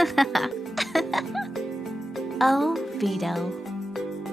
oh, Vito.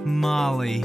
Molly.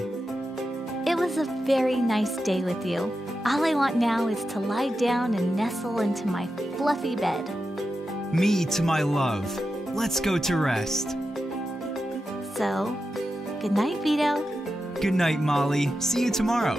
It was a very nice day with you. All I want now is too lie down and nestle into my fluffy bed. Me to my love. Let's go to rest. So, good night, Vito. Good night, Molly. See you tomorrow.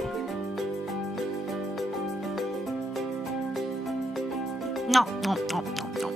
No, no, no, no, no,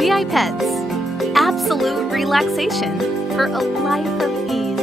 VI Pets. Absolute relaxation for a life of ease.